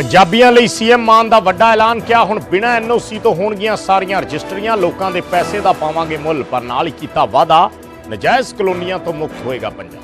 ਪੰਜਾਬੀਆਂ ਲਈ ਸੀਐਮ ਮਾਨ ਦਾ ਵੱਡਾ ਐਲਾਨ ਕਿਹਾ ਹੁਣ ਬਿਨਾਂ ਐਨਓਸੀ ਤੋਂ ਹੋਣਗੀਆਂ ਸਾਰੀਆਂ ਰਜਿਸਟਰੀਆਂ, ਲੋਕਾਂ ਦੇ ਪੈਸੇ ਦਾ ਪਾਵਾਂਗੇ ਮੁੱਲ, ਪਰ ਨਾਲ ਹੀ ਕੀਤਾ ਵਾਅਦਾ, ਨਜਾਇਜ਼ ਕਲੋਨੀਆਂ ਤੋਂ ਮੁਕਤ ਹੋਏਗਾ ਪੰਜਾਬ।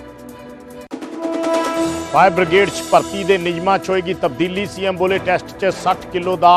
ਫਾਇਰ ਬ੍ਰਿਗੇਡ 'ਚ ਭਰਤੀ ਦੇ ਨਿਯਮਾਂ 'ਚ ਹੋਏਗੀ ਤਬਦੀਲੀ, ਸੀਐਮ ਬੋਲੇ ਟੈਸਟ 'ਚ 60 ਕਿਲੋ ਦਾ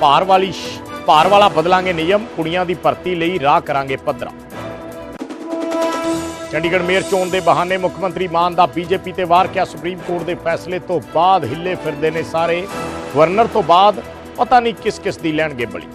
ਭਾਰ ਵਾਲੀ ਭਾਰ ਵਾਲਾ ਬਦਲਾਂਗੇ ਨਿਯਮ, ਕੁੜੀਆਂ ਦੀ ਭਰਤੀ ਲਈ ਰਾਹ ਕਰਾਂਗੇ ਪੱਧਰਾ। ਚੰਡੀਗੜ੍ਹ ਮੇਅਰ ਚੋਣ ਦੇ ਬਹਾਨੇ ਮੁੱਖ ਮੰਤਰੀ ਮਾਨ ਦਾ ਬੀਜੇਪੀ ਤੇ ਵਾਰ ਕਿਆ ਸੁਪਰੀਮ ਕੋਰਟ ਦੇ ਫੈਸਲੇ ਤੋਂ ਬਾਅਦ ਹਿੱਲੇ ਫਿਰਦੇ ਨੇ ਸਾਰੇ। ਗਵਰਨਰ ਤੋਂ ਬਾਅਦ ਪਤਾ ਨਹੀਂ ਕਿਸ ਕਿਸ ਦੀ ਲੈਣਗੇ ਬਲੀ।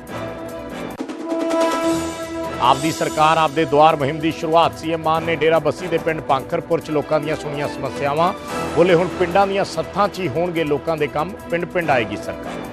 ਆਪ ਦੀ ਸਰਕਾਰ ਆਪਦੇ ਦੁਆਰ ਮੁਹਿੰਮ ਦੀ ਸ਼ੁਰੂਆਤ ਸੀਐਮ ਮਾਨ ਨੇ ਡੇਰਾ ਬੱਸੀ ਦੇ ਪਿੰਡ ਪਾਂਖਰਪੁਰ ਚ ਲੋਕਾਂ ਦੀਆਂ ਸੁਣੀਆਂ ਸਮੱਸਿਆਵਾਂ। ਬੋਲੇ ਹੁਣ ਪਿੰਡਾਂ ਦੀਆਂ ਸੱਥਾਂ 'ਚ ਹੀ ਹੋਣਗੇ ਲੋਕਾਂ ਦੇ ਕੰਮ ਪਿੰਡ ਪਿੰਡ ਆਏਗੀ ਸਰਕਾਰ।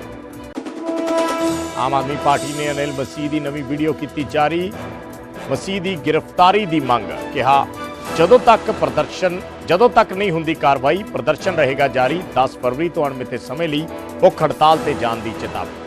ਆਮ ਆਦਮੀ ਪਾਰਟੀ ਨੇ ਅਨਿਲ ਮਸੀਹ ਦੀ ਨਵੀਂ ਵੀਡੀਓ ਕੀਤੀ ਜਾਰੀ। ਮਸੀਹ ਦੀ ਗ੍ਰਿਫਤਾਰੀ ਦੀ ਮੰਗ ਕਿਹਾ, ਜਦੋਂ ਤੱਕ ਪ੍ਰਦਰਸ਼ਨ ਜਦੋਂ ਤੱਕ ਨਹੀਂ ਹੁੰਦੀ ਕਾਰਵਾਈ, ਪ੍ਰਦਰਸ਼ਨ ਰਹੇਗਾ ਜਾਰੀ 10 ਫਰਵਰੀ ਤੋਂ ਅਣਮਿੱਥੇ ਸਮੇਂ ਲਈ ਭੁੱਖ ਹੜਤਾਲ ਤੇ ਜਾਣ ਦੀ ਚੇਤਾਵਨੀ।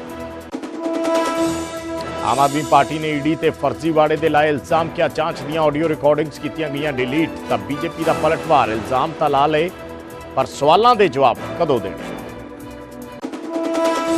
ਆਮ ਆਦਮੀ ਪਾਰਟੀ ਨੇ ਈਡੀ ਤੇ ਫਰਜ਼ੀਵਾੜੇ ਦੇ ਲਾਏ ਇਲਜ਼ਾਮ ਕਿ ਜਾਂਚ ਦੀਆਂ ਆਡੀਓ ਰਿਕਾਰਡਿੰਗਸ ਕੀਤੀਆਂ ਗਈਆਂ, ਡਿਲੀਟ। ਤਾਂ ਬੀਜੇਪੀ ਦਾ ਪਲਟਵਾਰ ਇਲਜ਼ਾਮ ਤਾਂ ਲਾ ਲਏ, ਪਰ ਸਵਾਲਾਂ ਦੇ ਜਵਾਬ ਕਦੋਂ ਦੇਣੇ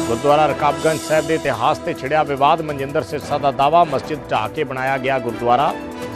ਗੁਰਦੁਆਰਾ ਰਕਾਬਗੰਜ ਸਾਹਿਬ ਦੇ ਇਤਿਹਾਸ ਤੇ ਛਿੜਿਆ ਵਿਵਾਦ ਮਨਜਿੰਦਰ ਸਿਰਸਾ ਦਾ ਦਾਵਾ ਮਸਜਿਦ ਢਾਹ ਕੇ ਬਣਾਇਆ ਗਿਆ ਗੁਰਦੁਆਰਾ।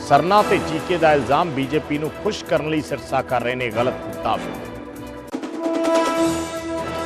ਸਰਨਾ ਤੇ ਚੀਕੇ ਦਾ ਇਲਜ਼ਾਮ ਬੀਜੇਪੀ ਨੂੰ ਖੁਸ਼ ਕਰਨ ਲਈ ਸਿਰਸਾ ਕਰ ਰਹੇ ਨੇ ਗਲਤ ਦਾਅਵੇ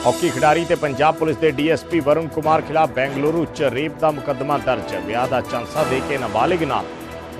ਹਾਕੀ ਖਿਡਾਰੀ ਤੇ ਪੰਜਾਬ ਪੁਲਿਸ ਦੇ ਡੀਐਸਪੀ ਵਰੁਣ ਕੁਮਾਰ ਖਿਲਾਫ ਬੈਂਗਲੁਰੂ 'ਚ ਰੇਪ ਦਾ ਮੁਕੱਦਮਾ ਦਰਜ। ਵਿਆਹ ਦਾ ਚਾਂਸਾ ਦੇ ਕੇ ਨਾਬਾਲਿਗ ਨਾਲ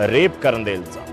ਰੇਪ ਕਰਨ ਦੇ ਇਲਜ਼ਾਮ।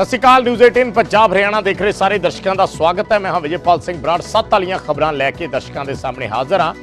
ਸਤਿ ਸ਼੍ਰੀ ਅਕਾਲ ਨਿਊਜ਼ 18 ਪੰਜਾਬ, ਹਰਿਆਣਾ ਦੇਖ ਰਹੇ ਸਾਰੇ ਦਰਸ਼ਕਾਂ ਦਾ ਸਵਾਗਤ ਹੈ। ਮੈਂ ਹਾਂ ਵਿਜੇਪਾਲ ਸਿੰਘ ਬਰਾੜ। ਸੱਤ ਵਾਲੀਆਂ ਖਬਰਾਂ ਲੈ ਕੇ ਦਰਸ਼ਕਾਂ ਦੇ ਸਾਹਮਣੇ ਹਾਜ਼ਰ ਹਾਂ।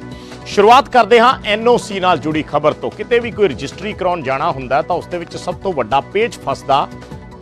ਸ਼ੁਰੂਆਤ ਕਰਦੇ ਹਾਂ ਐਨਓਸੀ ਨਾਲ ਜੁੜੀ ਖਬਰ ਤੋਂ। ਕਿਤੇ ਵੀ ਕੋਈ ਰਜਿਸਟਰੀ ਕਰਾਉਣ ਜਾਣਾ ਹੁੰਦਾ ਤਾਂ ਉਸ ਦੇ ਵਿੱਚ ਸਭ ਤੋਂ ਵੱਡਾ ਪੇਜ ਫਸਦਾ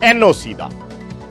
ਐਨਓਸੀ ਦਾ।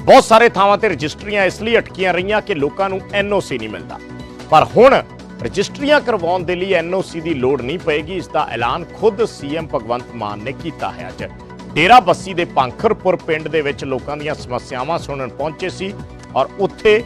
ਬਹੁਤ ਸਾਰੇ ਥਾਵਾਂ ਤੇ ਰਜਿਸਟਰੀਆਂ ਇਸ ਲਈ ਅਟਕੀਆਂ ਰਹੀਆਂ ਕਿ ਲੋਕਾਂ ਨੂੰ ਐਨਓਸੀ ਨਹੀਂ ਮਿਲਦਾ। ਪਰ ਹੁਣ ਰਜਿਸਟਰੀਆਂ ਕਰਵਾਉਣ ਦੇ ਲਈ ਐਨਓਸੀ ਦੀ ਲੋੜ ਨਹੀਂ ਪਏਗੀ, ਇਸ ਦਾ ਐਲਾਨ ਖੁਦ ਸੀਐਮ ਭਗਵੰਤ ਮਾਨ ਨੇ ਕੀਤਾ ਹੈ ਅੱਜ। ਡੇਰਾ ਬੱਸੀ ਦੇ ਪੰਖਰਪੁਰ ਪਿੰਡ ਦੇ ਵਿੱਚ ਲੋਕਾਂ ਦੀਆਂ ਸਮੱਸਿਆਵਾਂ ਸੁਣਨ ਪਹੁੰਚੇ ਸੀ ਔਰ ਉੱਥੇ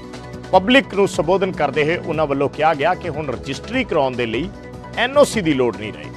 ਪਬਲਿਕ ਨੂੰ ਸੰਬੋਧਨ ਕਰਦੇ ਹੋਏ ਉਹਨਾਂ ਵੱਲੋਂ ਕਿਹਾ ਗਿਆ ਕਿ ਹੁਣ ਰਜਿਸਟਰੀ ਕਰਾਉਣ ਦੇ ਲਈ ਐਨਓਸੀ ਦੀ ਲੋੜ ਨਹੀਂ ਰਹੀ।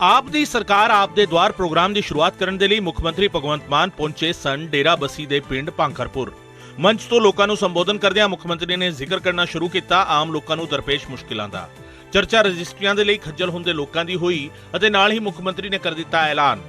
ਆਪ ਦੀ ਸਰਕਾਰ ਆਪ ਦੇ ਦੁਆਰ ਪ੍ਰੋਗਰਾਮ ਦੀ ਸ਼ੁਰੂਆਤ ਕਰਨ ਦੇ ਲਈ ਮੁੱਖ ਮੰਤਰੀ ਭਗਵੰਤ ਮਾਨ ਪਹੁੰਚੇ ਸਨ ਡੇਰਾ ਬੱਸੀ ਦੇ ਪਿੰਡ ਭਾਂਖਰਪੁਰ। ਮੰਚ ਤੋਂ ਲੋਕਾਂ ਨੂੰ ਸੰਬੋਧਨ ਕਰਦਿਆਂ ਮੁੱਖ ਮੰਤਰੀ ਨੇ ਜ਼ਿਕਰ ਕਰਨਾ ਸ਼ੁਰੂ ਕੀਤਾ ਆਮ ਲੋਕਾਂ ਨੂੰ ਦਰਪੇਸ਼ ਮੁਸ਼ਕਿਲਾਂ ਦਾ। ਚਰਚਾ ਰਜਿਸਟਰੀਆਂ ਦੇ ਲਈ ਖੱਜਲ ਹੁੰਦੇ ਲੋਕਾਂ ਦੀ ਹੋਈ ਅਤੇ ਨਾਲ ਹੀ ਮੁੱਖ ਮੰਤਰੀ ਨੇ ਕਰ ਦਿੱਤਾ ਐਲਾਨ।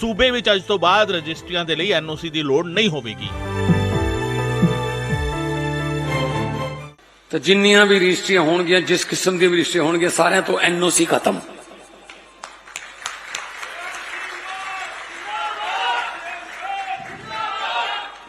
ਸੂਬੇ ਵਿੱਚ ਅੱਜ ਤੋਂ ਬਾਅਦ ਰਜਿਸਟਰੀਆਂ ਦੇ ਲਈ ਐਨਓਸੀ ਦੀ ਲੋੜ ਨਹੀਂ ਹੋਵੇਗੀ। ਤੇ ਜਿੰਨੀਆਂ ਵੀ ਰਜਿਸਟਰੀਆਂ ਹੋਣਗੀਆਂ, ਜਿਸ ਕਿਸਮ ਦੀਆਂ ਵੀ ਰਜਿਸਟਰੀਆਂ ਹੋਣਗੀਆਂ, ਸਾਰਿਆਂ ਤੋਂ ਐਨਓਸੀ ਖਤਮ।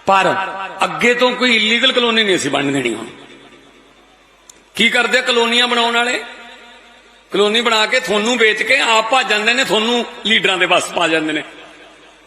ਪਰ ਅੱਗੇ ਤੋਂ ਕੋਈ ਇਲੀਗਲ ਕਲੋਨੀ ਨਹੀਂ ਅਸੀਂ ਬਣ ਦੇਣੀ ਹੁਣ ਕੀ ਕਰਦੇ ਕਲੋਨੀਆਂ ਬਣਾਉਣ ਵਾਲੇ? ਕਲੋਨੀ ਬਣਾ ਕੇ ਤੁਹਾਨੂੰ ਵੇਚ ਕੇ ਆਪ ਭੱਜ ਜਾਂਦੇ ਨੇ, ਤੁਹਾਨੂੰ ਲੀਡਰਾਂ ਦੇ ਬਸ ਪਾ ਜਾਂਦੇ ਨੇ।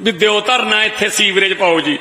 ਵੀ ਦਿਓ ਧਰਨਾ ਇੱਥੇ ਸੀਵਰੇਜ ਪਾਓ ਜੀ।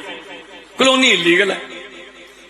ਕਲੋਨੀ ਇਲੀਗਲ ਹੈ।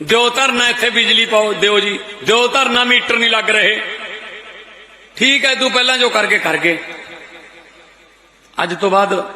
ਦਿਓ ਧਰਨਾ ਇੱਥੇ ਬਿਜਲੀ ਪਾਓ, ਦਿਓ ਜੀ। ਦਿਓ ਧਰਨਾ ਮੀਟਰ ਨਹੀਂ ਲੱਗ ਰਹੇ। ਠੀਕ ਹੈ, ਤੂੰ ਪਹਿਲਾਂ ਜੋ ਕਰਕੇ ਕਰ ਗਏ। ਅੱਜ ਤੋਂ ਬਾਅਦ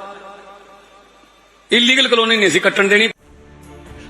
ਇਲੀਗਲ ਕਲੋਨੀ ਨਹੀਂ ਸੀ ਕੱਟਣ ਦੇਣੀ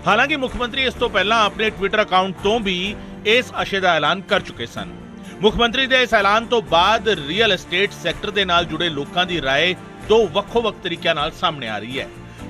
ਹਾਲਾਂਕਿ ਮੁੱਖ ਮੰਤਰੀ ਇਸ ਤੋਂ ਪਹਿਲਾਂ ਆਪਣੇ ਟਵਿੱਟਰ ਅਕਾਊਂਟ ਤੋਂ ਵੀ ਇਸ ਅਸ਼ੇ ਦਾ ਐਲਾਨ ਕਰ ਚੁੱਕੇ ਸਨ ਮੁੱਖ ਮੰਤਰੀ ਦੇ ਇਸ ਐਲਾਨ ਤੋਂ ਬਾਅਦ ਰੀਅਲ ਏਸਟੇਟ ਸੈਕਟਰ ਦੇ ਨਾਲ ਜੁੜੇ ਲੋਕਾਂ ਦੀ رائے ਦੋ ਵੱਖੋ-ਵੱਖ ਤਰੀਕਿਆਂ ਨਾਲ ਸਾਹਮਣੇ ਆ ਰਹੀ ਹੈ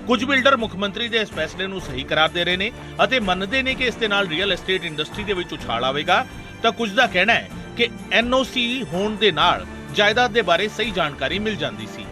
ਕੁਝ ਬਿਲਡਰ ਮੁੱਖ ਮੰਤਰੀ ਦੇ ਇਸ ਫੈਸਲੇ ਨੂੰ ਸਹੀ ਕਰਾਰ ਦੇ ਰਹੇ ਨੇ ਅਤੇ ਮੰਨਦੇ ਨੇ ਕਿ ਇਸ ਦੇ ਨਾਲ ਰੀਅਲ ਏਸਟੇਟ ਇੰਡਸਟਰੀ ਦੇ ਵਿੱਚ ਉਛਾਲ ਆਵੇਗਾ ਤਾਂ ਕੁਝ ਦਾ ਕਹਿਣਾ ਹੈ ਕਿ ਐਨਓਸੀ ਹੋਣ ਦੇ ਨਾਲ ਜਾਇਦਾਦ ਦੇ ਬਾਰੇ ਸਹੀ ਜਾਣਕਾਰੀ ਮਿਲ ਜਾਂਦੀ ਸੀ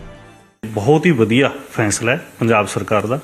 ਬਹੁਤ ਹੀ ਵਧੀਆ ਫੈਸਲਾ ਹੈ ਪੰਜਾਬ ਸਰਕਾਰ ਦਾ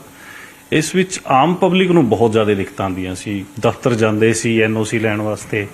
ਇਸ ਵਿੱਚ ਆਮ ਪਬਲਿਕ ਨੂੰ ਬਹੁਤ ਜ਼ਿਆਦਾ ਦਿੱਕਤਾਂ ਆਉਂਦੀਆਂ ਸੀ। ਦਫ਼ਤਰ ਜਾਂਦੇ ਸੀ, ਐਨਓਸੀ ਲੈਣ ਵਾਸਤੇ।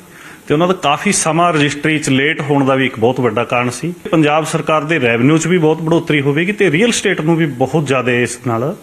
ਤੇ ਉਹਨਾਂ ਦਾ ਕਾਫੀ ਸਮਾਂ ਰਜਿਸਟਰੀ 'ਚ ਲੇਟ ਹੋਣ ਦਾ ਵੀ ਇੱਕ ਬਹੁਤ ਵੱਡਾ ਕਾਰਨ ਸੀ। ਪੰਜਾਬ ਸਰਕਾਰ ਦੇ ਰੈਵਨਿਊ 'ਚ ਵੀ ਬਹੁਤ ਬੜੋਤਰੀ ਹੋਵੇਗੀ ਤੇ ਰੀਅਲ ਸਟੇਟ ਨੂੰ ਵੀ ਬਹੁਤ ਜ਼ਿਆਦਾ ਇਸ ਨਾਲ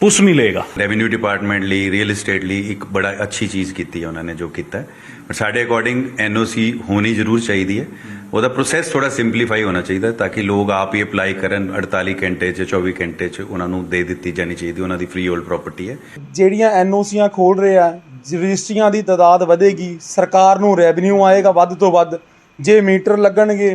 ਪੁਸ਼ ਮਿਲੇਗਾ। ਰੈਵਨਿਊ ਡਿਪਾਰਟਮੈਂਟ ਲਈ, ਰੀਅਲ ਏਸਟੇਟ ਲਈ ਇੱਕ ਬੜਾ ਅੱਛੀ ਚੀਜ਼ ਕੀਤੀ ਹੈ ਉਹਨਾਂ ਨੇ ਜੋ ਕੀਤਾ। ਹੈ ਪਰ ਸਾਡੇ ਅਕੋਰਡਿੰਗ ਐਨਓਸੀ ਹੋਣੀ ਜ਼ਰੂਰ ਚਾਹੀਦੀ ਹੈ। ਉਹਦਾ ਪ੍ਰੋਸੈਸ ਥੋੜਾ ਸਿੰਪਲੀਫਾਈ ਹੋਣਾ ਚਾਹੀਦਾ ਤਾਂ ਕਿ ਲੋਕ ਆਪ ਹੀ ਅਪਲਾਈ ਕਰਨ 48 ਘੰਟੇ 'ਚ 24 ਘੰਟੇ 'ਚ ਉਹਨਾਂ ਨੂੰ ਦੇ ਦਿੱਤੀ ਜਾਣੀ ਚਾਹੀਦੀ, ਉਹਨਾਂ ਦੀ ਫ੍ਰੀ ਹੋਲਡ ਪ੍ਰਾਪਰਟੀ ਹੈ। ਜਿਹੜੀਆਂ ਐਨਓਸੀਆਂ ਖੋਲ ਰਹੇ ਆ, ਰਜਿਸਟਰੀਆਂ ਦੀ ਤਾਦਾਦ ਵਧੇਗੀ, ਸਰਕਾਰ ਨੂੰ ਰੈਵਨਿਊ ਆਏਗਾ ਵੱਧ ਤੋਂ ਵੱਧ, ਜੇ ਮੀਟਰ ਲੱਗਣਗੇ,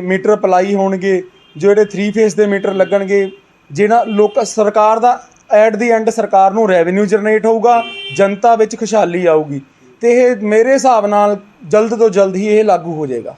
ਮੀਟਰ ਅਪਲਾਈ ਹੋਣਗੇ ਜਿਹੜੇ 3 ਫੇਸ ਦੇ ਮੀਟਰ ਲੱਗਣਗੇ ਜਿਹੜਾ ਲੋਕ, ਸਰਕਾਰ ਦਾ ਐਟ ਦੀ ਐਂਡ ਸਰਕਾਰ ਨੂੰ ਰੈਵਨਿਊ ਜਨਰੇਟ ਹੋਊਗਾ, ਜਨਤਾ ਵਿੱਚ ਖੁਸ਼ਹਾਲੀ ਆਊਗੀ। ਤੇ ਇਹ ਮੇਰੇ ਹਿਸਾਬ ਨਾਲ ਜਲਦ ਤੋਂ ਜਲਦ ਹੀ ਇਹ ਲਾਗੂ ਹੋ ਜਾਏਗਾ।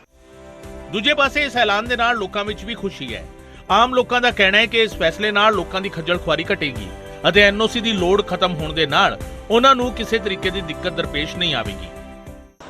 ਦੂਜੇ ਪਾਸੇ ਇਸ ਐਲਾਨ ਦੇ ਨਾਲ ਲੋਕਾਂ ਵਿੱਚ ਵੀ ਖੁਸ਼ੀ ਹੈ। ਆਮ ਲੋਕਾਂ ਦਾ ਕਹਿਣਾ ਹੈ ਕਿ ਇਸ ਫੈਸਲੇ ਨਾਲ ਲੋਕਾਂ ਦੀ ਖੱਜਲ ਖੁਆਰੀ ਘਟੇਗੀ ਅਤੇ ਐਨਓਸੀ ਦੀ ਲੋੜ ਖਤਮ ਹੋਣ ਦੇ ਨਾਲ ਉਹਨਾਂ ਨੂੰ ਕਿਸੇ ਤਰੀਕੇ ਦੀ ਦਿੱਕਤ ਦਰਪੇਸ਼ ਨਹੀਂ ਆਵੇਗੀ।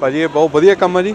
ਭਾਜੀ, ਇਹ ਬਹੁਤ ਵਧੀਆ ਕੰਮ ਹੈ ਜੀ।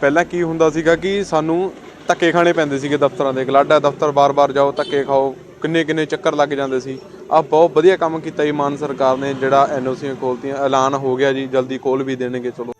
ਪਹਿਲਾਂ ਕੀ ਹੁੰਦਾ ਸੀਗਾ ਕਿ ਸਾਨੂੰ ਧੱਕੇ ਖਾਣੇ ਪੈਂਦੇ ਸੀਗੇ ਦਫ਼ਤਰਾਂ ਦੇ, ਗਲਾਡਾ ਦਫ਼ਤਰ ਬਾਰ-ਬਾਰ ਜਾਓ, ਧੱਕੇ ਖਾਓ ਕਿੰਨੇ ਕਿੰਨੇ ਚੱਕਰ ਲੱਗ ਜਾਂਦੇ ਸੀ। ਆ ਬਹੁਤ ਵਧੀਆ ਕੰਮ ਕੀਤਾ ਜੀ ਮਾਨ ਸਰਕਾਰ ਨੇ, ਜਿਹੜਾ ਐਨਓਸੀਆਂ ਖੋਲਤੀਆਂ, ਐਲਾਨ ਹੋ ਗਿਆ ਜੀ, ਜਲਦੀ ਖੋਲ ਵੀ ਦੇਣਗੇ, ਚਲੋ।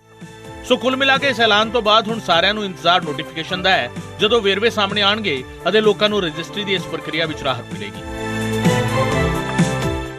ਸੋ ਕੁੱਲ ਮਿਲਾ ਕੇ ਇਸ ਐਲਾਨ ਤੋਂ ਬਾਅਦ ਹੁਣ ਸਾਰਿਆਂ ਨੂੰ ਇੰਤਜ਼ਾਰ ਨੋਟੀਫਿਕੇਸ਼ਨ ਦਾ ਹੈ। ਜਦੋਂ ਵੇਰਵੇ ਸਾਹਮਣੇ ਆਣਗੇ ਅਤੇ ਲੋਕਾਂ ਨੂੰ ਰਜਿਸਟਰੀ ਦੀ ਇਸ ਪ੍ਰਕਿਰਿਆ ਵਿੱਚ ਰਾਹਤ ਮਿਲੇਗੀ।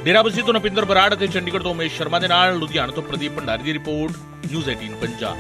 ਡੇਰਾਬੱਸੀ ਤੋਂ ਨਪਿੰਦਰ ਬਰਾੜ ਅਤੇ ਚੰਡੀਗੜ੍ਹ ਤੋਂ ਉਮੇਸ਼ ਸ਼ਰਮਾ ਦੇ ਨਾਲ ਲੁਧਿਆਣਾ ਤੋਂ ਪ੍ਰਦੀਪ ਭੰਡਾਰੀ ਦੀ ਰਿਪੋਰਟ ਨਿਊਜ਼ 18 ਪੰਜਾਬ।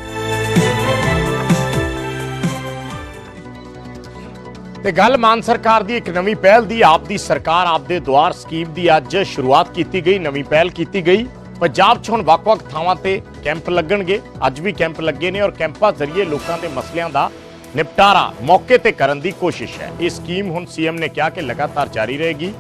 ਤੇ ਗੱਲ ਮਾਨ ਸਰਕਾਰ ਦੀ, ਇੱਕ ਨਵੀਂ ਪਹਿਲ ਦੀ, ਆਪ ਦੀ ਸਰਕਾਰ ਆਪ ਦੇ ਦੁਆਰ ਸਕੀਮ ਦੀ ਅੱਜ ਸ਼ੁਰੂਆਤ ਕੀਤੀ ਗਈ, ਨਵੀਂ ਪਹਿਲ ਕੀਤੀ ਗਈ। ਪੰਜਾਬ 'ਚ ਹੁਣ ਵੱਖ-ਵੱਖ ਥਾਵਾਂ ਤੇ ਕੈਂਪ ਲੱਗਣਗੇ, ਅੱਜ ਵੀ ਕੈਂਪ ਲੱਗੇ ਨੇ ਔਰ ਕੈਂਪਾਂ ਜ਼ਰੀਏ ਲੋਕਾਂ ਦੇ ਮਸਲਿਆਂ ਦਾ ਨਿਪਟਾਰਾ ਮੌਕੇ ਤੇ ਕਰਨ ਦੀ ਕੋਸ਼ਿਸ਼ ਹੈ। ਇਹ ਸਕੀਮ ਹੁਣ ਸੀਐਮ ਨੇ ਕਿਹਾ ਕਿ ਲਗਾਤਾਰ ਜਾਰੀ ਰਹੇਗੀ।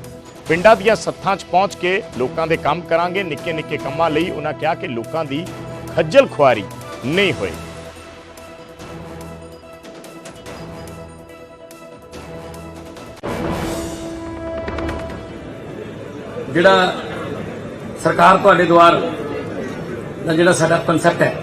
ਪਿੰਡਾਂ ਦੀਆਂ ਸੱਥਾਂ 'ਚ ਪਹੁੰਚ ਕੇ ਲੋਕਾਂ ਦੇ ਕੰਮ ਕਰਾਂਗੇ। ਨਿੱਕੇ ਨਿੱਕੇ ਕੰਮਾਂ ਲਈ ਉਹਨਾਂ ਕਿਹਾ ਕਿ ਲੋਕਾਂ ਦੀ ਖੱਜਲ ਖੁਆਰੀ ਨਹੀਂ ਹੋਏ ਜਿਹੜਾ ਸਰਕਾਰ ਤੁਹਾਡੇ ਦੁਆਰ ਦਾ ਜਿਹੜਾ ਸਾਡਾ ਕਨਸੈਪਟ ਹੈ,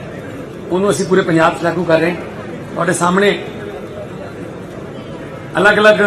ਉਹਨੂੰ ਅਸੀਂ ਪੂਰੇ ਪੰਜਾਬ 'ਚ ਲਾਗੂ ਕਰ ਰਹੇ ਹਾਂ। ਤੁਹਾਡੇ ਸਾਹਮਣੇ ਅਲੱਗ-ਅਲੱਗ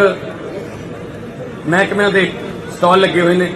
ਮਹਿਕਮਿਆਂ ਦੇ ਸਟਾਲ ਲੱਗੇ ਹੋਏ ਨੇ।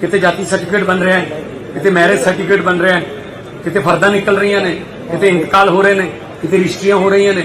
ਕਿਤੇ ਜਾਤੀ ਸਰਟੀਫਿਕੇਟ ਬਣ ਰਿਹਾ ਹੈ, ਕਿਤੇ ਮੈਰਿਜ ਸਰਟੀਫਿਕੇਟ ਬਣ ਰਿਹਾ ਹੈ, ਕਿਤੇ ਫਰਦਾਂ ਨਿਕਲ ਰਹੀਆਂ ਨੇ, ਕਿਤੇ ਇੰਤਕਾਲ ਹੋ ਰਹੇ ਨੇ, ਕਿਤੇ ਰਜਿਸਟਰੀਆਂ ਹੋ ਰਹੀਆਂ ਨੇ।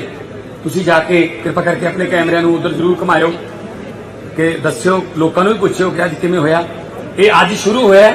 ਤੁਸੀਂ ਜਾ ਕੇ ਕਿਰਪਾ ਕਰਕੇ ਆਪਣੇ ਕੈਮਰਿਆਂ ਨੂੰ ਉਧਰ ਜ਼ਰੂਰ ਘੁਮਾਇਓ ਕਿ ਦੱਸਿਓ, ਲੋਕਾਂ ਨੂੰ ਵੀ ਪੁੱਛਿਓ ਕਿ ਅੱਜ ਕਿਵੇਂ ਹੋਇਆ। ਇਹ ਅੱਜ ਸ਼ੁਰੂ ਹੋਇਆ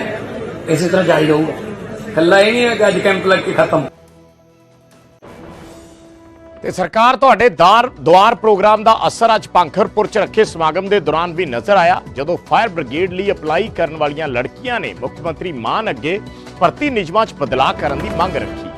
ਇਸੇ ਤਰ੍ਹਾਂ ਜਾਰੀ ਰਹੂਗਾ। ਕੱਲਾ ਇਹ ਨਹੀਂ ਹੈ ਕਿ ਅੱਜ ਕੈਂਪ ਲੱਗ ਕੇ ਖਤਮ। ਤੇ ਸਰਕਾਰ ਤੁਹਾਡੇ ਦਾਰ ਦੁਆਰ ਪ੍ਰੋਗਰਾਮ ਦਾ ਅਸਰ ਅੱਜ ਪੰਖਰਪੁਰ ਚ ਰੱਖੇ ਸਮਾਗਮ ਦੇ ਦੌਰਾਨ ਵੀ ਨਜ਼ਰ ਆਇਆ, ਜਦੋਂ ਫਾਇਰ ਬ੍ਰਿਗੇਡ ਲਈ ਅਪਲਾਈ ਕਰਨ ਵਾਲੀਆਂ ਲੜਕੀਆਂ ਨੇ ਮੁੱਖ ਮੰਤਰੀ ਮਾਨ ਅੱਗੇ ਭਰਤੀ ਨਿਯਮਾਂ 'ਚ ਬਦਲਾਅ ਕਰਨ ਦੀ ਮੰਗ ਰੱਖੀ।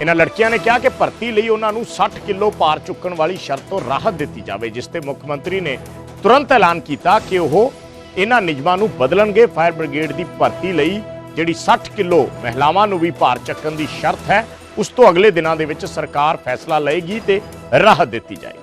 ਇਹਨਾਂ ਲੜਕੀਆਂ ਨੇ ਕਿਹਾ ਕਿ ਭਰਤੀ ਲਈ ਉਹਨਾਂ ਨੂੰ 60 ਕਿਲੋ ਭਾਰ ਚੁੱਕਣ ਵਾਲੀ ਸ਼ਰਤ ਤੋਂ ਰਾਹਤ ਦਿੱਤੀ ਜਾਵੇ, ਜਿਸ ਤੇ ਮੁੱਖ ਮੰਤਰੀ ਨੇ ਤੁਰੰਤ ਐਲਾਨ ਕੀਤਾ ਕਿ ਉਹ ਇਹਨਾਂ ਨਿਯਮਾਂ ਨੂੰ ਬਦਲਣਗੇ ਫਾਇਰ ਬ੍ਰਿਗੇਡ ਦੀ ਭਰਤੀ ਲਈ। ਜਿਹੜੀ 60 ਕਿਲੋ ਮਹਿਲਾਵਾਂ ਨੂੰ ਵੀ ਭਾਰ ਚੱਕਣ ਦੀ ਸ਼ਰਤ ਹੈ ਉਸ ਤੋਂ ਅਗਲੇ ਦਿਨਾਂ ਦੇ ਵਿੱਚ ਸਰਕਾਰ ਫੈਸਲਾ ਲਏਗੀ ਤੇ ਰਾਹਤ ਦਿੱਤੀ ਜਾਏਗੀ।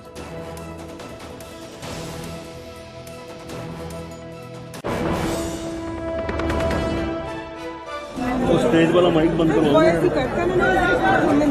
ਮੈਂ ਤਾਂ ਕੋਈ ਰਿਜ਼ਲਟ ਹੀ ਨਹੀਂ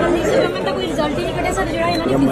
ਕੱਢਿਆ ਸਰ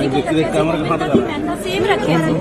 ਜਿਹੜਾ ਇਹਨਾਂ ਨੇ ਫਿਜ਼ੀਕਲ ਰੱਖਿਆ ਮੈਂ ਤਾਂ ਸੇਮ ਰੱਖਿਆ ਸੀ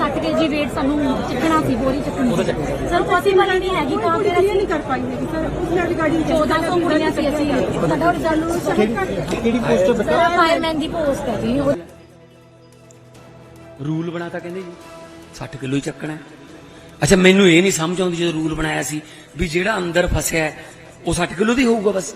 60 ਕੇਜੀ weight ਸਾਨੂੰ ਚੱਕਣਾ ਸੀ ਬੋਰੀ ਚੱਕਣੀ ਸੀ। ਸਰ ਪੋਸੀਬਲ ਨਹੀਂ ਹੈਗੀ ਤਾਂ ਫਿਰ ਅਸੀਂ ਨਹੀਂ ਕਰ ਪਾਏਂਗੇ ਸਰ। ਉਸ ਨਾਲ ਰਿਗਾਰਡਿੰਗ 1400 ਕੁੜੀਆਂ ਸੀ ਅਸੀਂ। ਸਾਡਾ ਰਿਜ਼ਲਟ ਕਿਹੜੀ ਪੋਸਟ ਸਰ ਫਾਇਰਮੈਨ ਦੀ ਪੋਸਟ ਹੈ ਜੀ ਰੂਲ ਬਣਾਤਾ ਕਹਿੰਦੇ ਜੀ। 60 ਕਿਲੋ ਹੀ ਚੱਕਣਾ ਹੈ। ਅੱਛਾ ਮੈਨੂੰ ਇਹ ਨਹੀਂ ਸਮਝ ਆਉਂਦੀ ਜਦੋਂ ਰੂਲ ਬਣਾਇਆ ਸੀ ਵੀ ਜਿਹੜਾ ਅੰਦਰ ਫਸਿਆ ਉਹ 60 ਕਿਲੋ ਦੀ ਹੋਊਗਾ ਬਸ।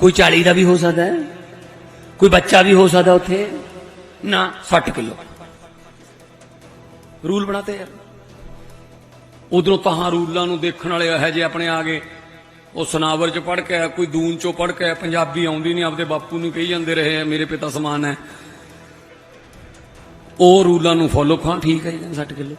ਕੋਈ 40 ਦਾ ਵੀ ਹੋ ਸਕਦਾ ਹੈ? ਕੋਈ ਬੱਚਾ ਵੀ ਹੋ ਸਕਦਾ ਉੱਥੇ? ਨਾ 60 ਕਿਲੋ। ਰੂਲ ਬਣਾਤੇ ਯਾਰ। ਉਧਰੋਂ ਤਾਂ ਰੂਲਾਂ ਨੂੰ ਦੇਖਣ ਵਾਲੇ ਇਹੋ ਜਿਹੇ ਆਪਣੇ ਆ ਗਏ। ਉਹ ਸਨਾਵਰ ਚ ਪੜ ਕੇ ਕੋਈ ਦੂਨ ਚੋਂ ਪੜ ਕੇ ਪੰਜਾਬੀ ਆਉਂਦੀ ਨਹੀਂ ਆਪਦੇ ਬਾਪੂ ਨੂੰ ਕਹੀ ਜਾਂਦੇ ਰਹੇ ਆ, ਮੇਰੇ ਪਿਤਾ ਸਮਾਨ ਹੈ। ਉਹ ਰੂਲਾਂ ਨੂੰ ਫੋਲੋ ਖਾਂ ਠੀਕ ਹੈ ਜੀ 60 ਕਿਲੋ।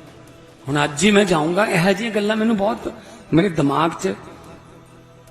ਹੁਣ ਅੱਜ ਹੀ ਮੈਂ ਜਾਊਂਗਾ ਇਹੋ ਜਿਹੀਆਂ ਗੱਲਾਂ ਮੈਨੂੰ ਬਹੁਤ ਮੇਰੇ ਦਿਮਾਗ 'ਚ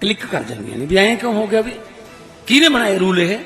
ਕਲਿੱਕ ਕਰ ਜਾਂਦੀਆਂ ਨੇ ਵੀ ਐਂ ਕਿਉਂ ਹੋ ਗਿਆ ਵੀ ਕਿਹਨੇ ਬਣਾਏ ਰੂਲ ਇਹ?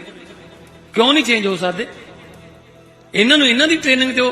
ਕਿਉਂ ਨਹੀਂ ਚੇਂਜ ਹੋ ਸਕਦੇ? ਇਹਨਾਂ ਨੂੰ ਇਹਨਾਂ ਦੀ ਟ੍ਰੇਨਿੰਗ ਦਿਓ।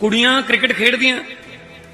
ਕੁੜੀਆਂ ਕ੍ਰਿਕਟ ਖੇਡਦੀਆਂ,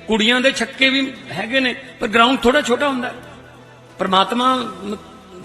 ਕੁੜੀਆਂ ਦੇ ਛੱਕੇ ਵੀ ਹੈਗੇ ਨੇ, ਪਰ ਗਰਾਊਂਡ ਥੋੜਾ ਛੋਟਾ ਹੁੰਦਾ ਪਰਮਾਤਮਾ,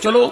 ਚਲੋ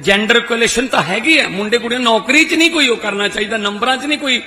ਜੈਂਡਰ ਕੋਲੇਸ਼ਨ ਤਾਂ ਹੈਗੀ ਹੈ। ਮੁੰਡੇ ਕੁੜੀਆਂ ਨੌਕਰੀ 'ਚ ਨਹੀਂ ਕੋਈ ਉਹ ਕਰਨਾ ਚਾਹੀਦਾ, ਨੰਬਰਾਂ 'ਚ ਨਹੀਂ ਕੋਈ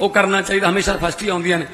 ਉਹ ਕਰਨਾ ਚਾਹੀਦਾ, ਹਮੇਸ਼ਾ ਫਸਟ ਹੀ ਆਉਂਦੀਆਂ ਨੇ।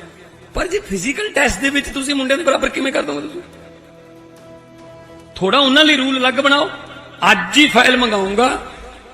ਪਰ ਜੇ ਫਿਜ਼ੀਕਲ ਟੈਸਟ ਦੇ ਵਿੱਚ ਤੁਸੀਂ ਮੁੰਡਿਆਂ ਦੇ ਬਰਾਬਰ ਕਿਵੇਂ ਕਰ ਦੋਗੇ ਤੁਸੀਂ? ਥੋੜਾ ਉਹਨਾਂ ਲਈ ਰੂਲ ਅਲੱਗ ਬਣਾਓ। ਅੱਜ ਹੀ ਫਾਈਲ ਮੰਗਾਉਂਗਾ।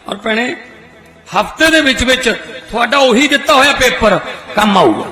ਔਰ ਭੈਣੇ, ਹਫ਼ਤੇ ਦੇ ਵਿੱਚ ਵਿੱਚ ਤੁਹਾਡਾ ਉਹੀ ਦਿੱਤਾ ਹੋਇਆ ਪੇਪਰ ਕੰਮ ਆਊਗਾ।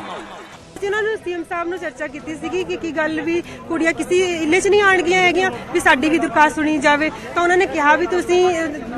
ਜਿਨ੍ਹਾਂ ਨੇ ਸੀਐਮ ਸਾਹਿਬ ਨੂੰ ਚਰਚਾ ਕੀਤੀ ਸੀਗੀ ਕਿ ਕੀ ਗੱਲ ਵੀ ਕੁੜੀਆਂ ਕਿਸੇ ਇਲੇ 'ਚ ਨਹੀਂ ਆਣਗੀਆਂ ਹੈਗੀਆਂ, ਵੀ ਸਾਡੀ ਵੀ ਦਰਖਾਸਤ ਸੁਣੀ ਜਾਵੇ, ਤਾਂ ਉਹਨਾਂ ਨੇ ਕਿਹਾ ਵੀ ਤੁਸੀਂ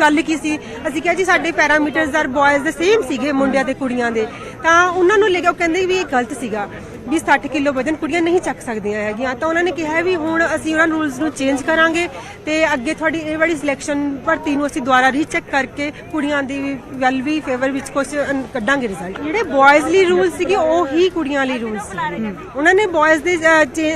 ਗੱਲ ਕੀ ਸੀ? ਅਸੀਂ ਕਿਹਾ ਜੀ ਸਾਡੇ ਪੈਰਾਮੀਟਰਸ ਆਰ ਬॉयਜ਼ ਦੇ ਸੇਮ ਸੀਗੇ ਮੁੰਡਿਆਂ ਤੇ ਕੁੜੀਆਂ ਦੇ। ਤਾਂ ਉਹਨਾਂ ਨੂੰ ਲੈ ਕੇ ਉਹ ਕਹਿੰਦੇ ਵੀ ਇਹ ਗਲਤ ਸੀਗਾ। ਵੀ 60 ਕਿਲੋ ਵਜਨ ਕੁੜੀਆਂ ਨਹੀਂ ਚੱਕ ਸਕਦੀਆਂ ਹੈਗੀਆਂ। ਤਾਂ ਉਹਨਾਂ ਨੇ ਕਿਹਾ ਵੀ ਹੁਣ ਅਸੀਂ ਉਹਨਾਂ ਰੂਲਸ ਨੂੰ ਚੇਂਜ ਕਰਾਂਗੇ ਤੇ ਅੱਗੇ ਤੁਹਾਡੀ ਇਹ ਵਾਲੀ ਸਿਲੈਕਸ਼ਨ ਭਰਤੀ ਨੂੰ ਅਸੀਂ ਦੁਬਾਰਾ ਰੀਚੈਕ ਕਰਕੇ ਕੁੜੀਆਂ ਦੀ ਵੈਲ ਵੀ ਫੇਵਰ ਵਿੱਚ ਕੁਝ ਕੱਢਾਂਗੇ ਰਿਜ਼ਲਟ ਜਿਹੜੇ ਬॉयਜ਼ ਲਈ ਰੂਲਸ ਸੀਗੇ ਉਹ ਹੀ ਕੁੜੀਆਂ ਲਈ ਰੂਲਸ ਸੀ। ਉਹਨਾਂ ਨੇ ਬॉयਜ਼ ਦੇ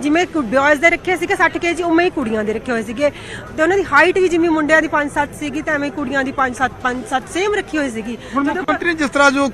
ਜਿਵੇਂ ਬॉयਜ਼ ਦੇ ਰੱਖੇ ਸੀਗੇ 60 ਕੇਜੀ ਉਵੇਂ ਹੀ ਕੁੜੀਆਂ ਦੇ ਰੱਖੇ ਹੋਏ ਸੀਗੇ। ਤੇ ਉਹਨਾਂ ਦੀ ਹਾਈਟ ਵੀ ਜਿਵੇਂ ਮੁੰਡਿਆਂ ਦੀ 5-7 ਸੀਗੀ ਤਾਂ ਐਵੇਂ ਕੁੜੀਆਂ ਦੀ 5-7 5-7 ਸੇਮ ਰੱਖੀ ਹੋਈ ਸੀਗੀ। ਹੁਣ ਮੰਤਰੀ ਜਿਸ ਤਰ੍ਹਾਂ ਜੋ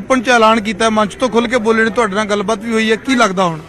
ਓਪਨ ਚ ਐਲਾਨ ਕੀਤਾ ਮੰਚ ਤੋਂ ਖੁੱਲ ਕੇ ਬੋਲੇ ਨੇ ਤੁਹਾਡੇ ਨਾਲ ਗੱਲਬਾਤ ਵੀ ਹੋਈ ਹੈ ਕੀ ਲੱਗਦਾ ਹੁਣ?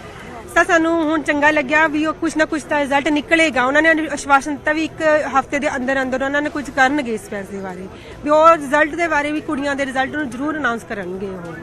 ਤਾਂ ਸਾਨੂੰ ਹੁਣ ਚੰਗਾ ਲੱਗਿਆ ਵੀ ਉਹ ਕੁਝ ਨਾ ਕੁਝ ਤਾਂ ਰਿਜ਼ਲਟ ਨਿਕਲੇਗਾ। ਉਹਨਾਂ ਨੇ ਆਸ਼ਵਾਸਨ ਦਿੱਤਾ ਵੀ ਇੱਕ ਹਫ਼ਤੇ ਦੇ ਅੰਦਰ ਅੰਦਰ ਉਹਨਾਂ ਨੇ ਕੁਝ ਕਰਨਗੇ ਇਸ ਫੈਸਲੇ ਬਾਰੇ। ਵੀ ਉਹ ਰਿਜ਼ਲਟ ਦੇ ਬਾਰੇ ਵੀ ਕੁੜੀਆਂ ਦੇ ਰਿਜ਼ਲਟ ਨੂੰ ਜ਼ਰੂਰ ਅਨਾਉਂਸ ਕਰਨਗੇ ਉਹ।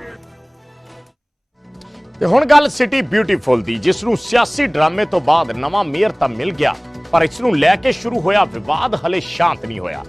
ਤੇ ਹੁਣ ਗੱਲ ਸਿਟੀ ਬਿਊਟੀਫੁਲ ਦੀ ਜਿਸ ਨੂੰ ਸਿਆਸੀ ਡਰਾਮੇ ਤੋਂ ਬਾਅਦ ਨਵਾਂ ਮੇਅਰ ਤਾਂ ਮਿਲ ਗਿਆ ਪਰ ਇਸ ਨੂੰ ਲੈ ਕੇ ਸ਼ੁਰੂ ਹੋਇਆ ਵਿਵਾਦ ਹਲੇ ਸ਼ਾਂਤ ਨਹੀਂ ਹੋਇਆ।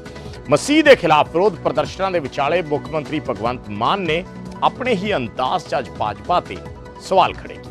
ਮਸੀਹ ਦੇ ਖਿਲਾਫ ਵਿਰੋਧ ਪ੍ਰਦਰਸ਼ਨਾਂ ਦੇ ਵਿਚਾਲੇ ਮੁੱਖ ਮੰਤਰੀ ਭਗਵੰਤ ਮਾਨ ਨੇ ਆਪਣੇ ਹੀ ਅੰਦਾਜ਼ 'ਚ ਅੱਜ ਭਾਜਪਾ ਤੇ ਸਵਾਲ ਖੜੇ ਕੀਤੇ।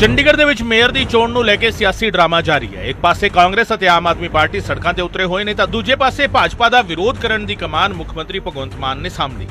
ਚੰਡੀਗੜ੍ਹ ਦੇ ਵਿੱਚ ਮੇਅਰ ਦੀ ਚੋਣ ਨੂੰ ਲੈ ਕੇ ਸਿਆਸੀ ਡਰਾਮਾ ਜਾਰੀ ਹੈ। ਇੱਕ ਪਾਸੇ ਕਾਂਗਰਸ ਅਤੇ ਆਮ ਆਦਮੀ ਪਾਰਟੀ ਸੜਕਾਂ ਤੇ ਉਤਰੇ ਹੋਏ ਨੇ ਤਾਂ ਦੂਜੇ ਪਾਸੇ ਭਾਜਪਾ ਦਾ ਵਿਰੋਧ ਕਰਨ ਦੀ ਕਮਾਨ ਮੁੱਖ ਮੰਤਰੀ ਭਗਵੰਤ ਮਾਨ ਨੇ ਸਾਂਭੀ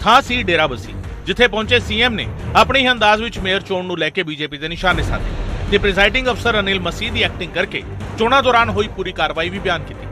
ਥਾਂ ਸੀ ਡੇਰਾਬੱਸੀ, ਜਿੱਥੇ ਪਹੁੰਚੇ ਸੀਐਮ ਨੇ ਆਪਣੇ ਹੀ ਅੰਦਾਜ਼ ਵਿੱਚ ਮੇਅਰ ਚੋਣ ਨੂੰ ਲੈ ਕੇ ਬੀਜੇਪੀ ਦੇ ਨਿਸ਼ਾਨੇ ਸਾਧੇ। ਤੇ ਪ੍ਰੀਜ਼ਾਈਡਿੰਗ ਅਫਸਰ ਅਨਿਲ ਮਸੀਹ ਦੀ ਐਕਟਿੰਗ ਕਰਕੇ ਚੋਣਾਂ ਦੌਰਾਨ ਹੋਈ ਪੂਰੀ ਕਾਰਵਾਈ ਵੀ ਬਿਆਨ ਕੀਤੀ।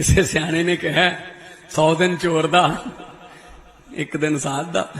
ਕਿਸੇ ਸਿਆਣੇ ਨੇ ਕਿਹਾ 100 ਦਿਨ ਚੋਰ ਦਾ, ਇੱਕ ਦਿਨ ਸਾਧ ਦਾ।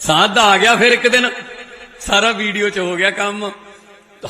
ਸਾਧ ਦਾ ਆ ਗਿਆ ਫਿਰ ਇੱਕ ਦਿਨ। ਸਾਰਾ ਵੀਡੀਓ ਚ ਹੋ ਗਿਆ ਕੰਮ।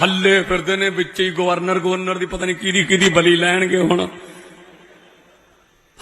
ਹੱਲੇ ਫਿਰਦੇ ਨੇ ਵਿੱਚ ਹੀ ਗਵਰਨਰ ਗਵਰਨਰ ਦੀ ਪਤਾ ਨਹੀਂ ਕਿਹਦੀ ਕਿਹਦੀ ਬਲੀ ਲੈਣਗੇ ਹੁਣ।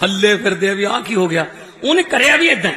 ਹੱਲੇ ਫਿਰਦੇ ਆ ਵੀ ਆਹ ਕੀ ਹੋ ਗਿਆ? ਉਹਨੇ ਕਰਿਆ ਵੀ ਇਦਾਂ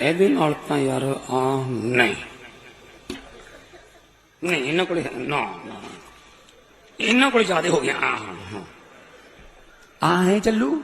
ਇਹਦੇ ਨਾਲ ਤਾਂ ਯਾਰ ਆ ਨਹੀਂ। ਨਹੀਂ, ਇਹਨਾਂ ਕੋਲ ਨਾ ਇਹਨਾਂ ਕੋਲ ਜ਼ਿਆਦਾ ਹੋ ਗਿਆ। ਆ ਆਏ ਚੱਲੂ।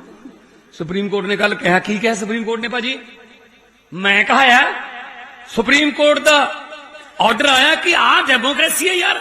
ਸੁਪਰੀਮ ਕੋਰਟ ਨੇ ਕੱਲ ਕਿਹਾ, ਕੀ ਕਿਹਾ ਸੁਪਰੀਮ ਕੋਰਟ ਨੇ ਭਾਜੀ? ਮੈਂ ਕਹਾਇਆ, ਸੁਪਰੀਮ ਕੋਰਟ ਦਾ ਆਰਡਰ ਆਇਆ ਕਿ ਆਹ ਡੈਮੋਕ੍ਰੇਸੀ ਹੈ ਯਾਰ।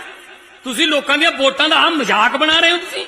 ਤੁਸੀਂ ਲੋਕਾਂ ਦੀਆਂ ਵੋਟਾਂ ਦਾ ਆ ਮਜ਼ਾਕ ਬਣਾ ਰਹੇ ਹੋ ਤੁਸੀਂ।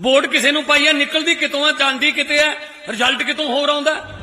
ਵੋਟ ਕਿਸੇ ਨੂੰ ਪਾਈ ਹੈ ਨਿਕਲਦੀ ਕਿਤੋਂ ਆ, ਜਾਂਦੀ ਕਿਤੇ ਹੈ ਰਿਜ਼ਲਟ ਕਿਤੋਂ ਹੋਰ ਆਉਂਦਾ।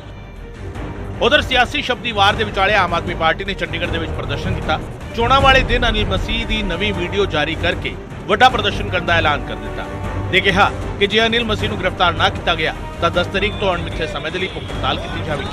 ਉਧਰ ਸਿਆਸੀ ਸ਼ਬਦੀਵਾਰ ਦੇ ਵਿਚਾਲੇ ਆਮ ਆਦਮੀ ਪਾਰਟੀ ਨੇ ਚੰਡੀਗੜ੍ਹ ਦੇ ਵਿੱਚ ਪ੍ਰਦਰਸ਼ਨ ਕੀਤਾ। ਚੋਣਾਂ ਵਾਲੇ ਦਿਨ ਅਨਿਲ ਮਸੀਹ ਦੀ ਨਵੀਂ ਵੀਡੀਓ ਜਾਰੀ ਕਰਕੇ ਵੱਡਾ ਪ੍ਰਦਰਸ਼ਨ ਕਰਨ ਦਾ ਐਲਾਨ ਕਰ ਦਿੱਤਾ। ਤੇ ਕਿਹਾ ਕਿ ਜੇ ਅਨਿਲ ਮਸੀਹ ਨੂੰ ਗ੍ਰਿਫਤਾਰ ਨਾ ਕੀਤਾ ਗਿਆ ਤਾਂ 10 ਤਰੀਕ ਤੋਂ ਅਣਮਿੱਥੇ ਸਮੇਂ ਦੇ ਲਈ ਭੁੱਖ ਹੜਤਾਲ ਕੀਤੀ ਜਾਵੇਗੀ।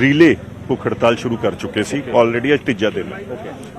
ਰੀਲੇ ਭੁੱਖ ਹੜਤਾਲ ਸ਼ੁਰੂ ਕਰ ਚੁੱਕੇ ਸੀ ਆਲਰੇਡੀ ਅੱਜ ਤੀਜਾ ਦਿਨ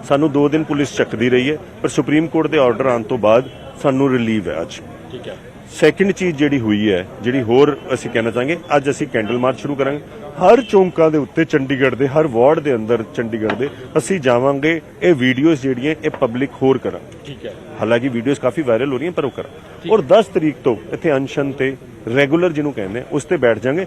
ਸਾਨੂੰ 2 ਦਿਨ ਪੁਲਿਸ ਚੱਕਦੀ ਰਹੀ ਹੈ ਪਰ ਸੁਪਰੀਮ ਕੋਰਟ ਦੇ ਆਰਡਰ ਆਉਣ ਤੋਂ ਬਾਅਦ ਸਾਨੂੰ ਰਿਲੀਵ ਹੈ ਅੱਜ। ਠੀਕ ਹੈ। ਸੈਕਿੰਡ ਚੀਜ਼ ਜਿਹੜੀ ਹੋਈ ਹੈ ਜਿਹੜੀ ਹੋਰ ਅਸੀਂ ਕਹਿਣਾ ਚਾਹਾਂਗੇ ਅੱਜ ਅਸੀਂ ਕੈਂਡਲ ਮਾਰਚ ਸ਼ੁਰੂ ਕਰਾਂਗੇ। ਹਰ ਚੌਂਕਾਂ ਦੇ ਉੱਤੇ ਚੰਡੀਗੜ੍ਹ ਦੇ ਹਰ ਵਾਰਡ ਦੇ ਅੰਦਰ ਚੰਡੀਗੜ੍ਹ ਦੇ ਅਸੀਂ ਜਾਵਾਂਗੇ ਇਹ ਵੀਡੀਓਜ਼ ਜਿਹੜੀਆਂ ਇਹ ਪਬਲਿਕ ਹੋਰ ਕਰਾਂਗੇ ਠੀਕ ਹੈ। ਹਾਲਾਂਕਿ ਵੀਡੀਓਜ਼ ਕਾਫੀ ਵਾਇਰਲ ਹੋ ਰਹੀਆਂ ਪਰ ਉਹ ਕਰਾਂ। ਔਰ 10 ਤਰੀਕ ਤੋਂ ਇੱਥੇ ਅਨਸ਼ਨ ਤੇ ਰੈਗੂਲਰ ਜਿਹਨੂੰ ਕਹਿੰਦੇ ਉਸ ਤੇ ਬੈਠ ਜਾਾਂਗੇ।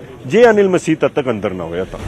ਜੇ ਅਨਿਲ ਮਸੀਹ ਤਦ ਤੱਕ ਅੰਦਰ ਨਾ ਹੋਇਆ ਤਾਂ।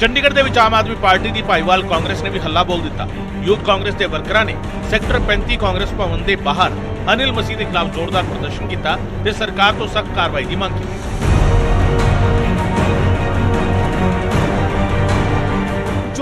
ਚੰਡੀਗੜ੍ਹ ਦੇ ਵਿੱਚ ਆਮ ਆਦਮੀ ਪਾਰਟੀ ਦੀ ਭਾਈਵਾਲ ਕਾਂਗਰਸ ਨੇ ਵੀ ਹੱਲਾ ਬੋਲ ਦਿੱਤਾ। ਯੂਥ ਕਾਂਗਰਸ ਦੇ ਵਰਕਰਾਂ ਨੇ ਸੈਕਟਰ 35 ਕਾਂਗਰਸ ਭਵਨ ਦੇ ਬਾਹਰ ਅਨਿਲ ਮਸੀਹ ਦੇ ਖਿਲਾਫ ਜ਼ੋਰਦਾਰ ਪ੍ਰਦਰਸ਼ਨ ਕੀਤਾ ਤੇ ਸਰਕਾਰ ਤੋਂ ਸਖਤ ਕਾਰਵਾਈ ਦੀ ਮੰਗ ਕੀਤੀ।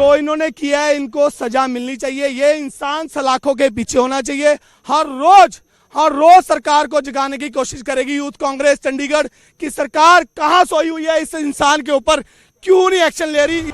जो इन्होंने किया है इनको सजा मिलनी चाहिए ये इंसान सलाखों के पीछे होना चाहिए हर रोज हर रोज सरकार को जगाने की कोशिश करेगी यूथ कांग्रेस चंडीगढ़ की सरकार कहां सोई हुई है इस इंसान के ऊपर क्यों नहीं एक्शन ले रही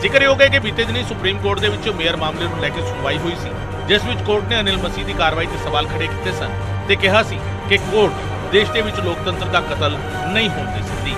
ਜ਼ਿਕਰ ਹੋ ਗਿਆ ਕਿ ਬੀਤੇ ਦਿਨੀ ਸੁਪਰੀਮ ਕੋਰਟ ਦੇ ਵਿੱਚ ਮੇਅਰ ਮਾਮਲੇ ਨੂੰ ਲੈ ਕੇ ਸੁਣਵਾਈ ਹੋਈ ਸੀ ਜਿਸ ਵਿੱਚ ਕੋਰਟ ਨੇ ਅਨਿਲ ਮਸੀਹ ਦੀ ਕਾਰਵਾਈ ਤੇ ਸਵਾਲ ਖੜੇ ਕੀਤੇ ਸਨ ਤੇ ਕਿਹਾ ਸੀ ਕਿ ਕੋਰਟ ਦੇਸ਼ ਦੇ ਵਿੱਚ ਲੋਕਤੰਤਰ ਦਾ ਕਤਲ ਨਹੀਂ ਹੋਣ ਦੇ ਸਕਦੀ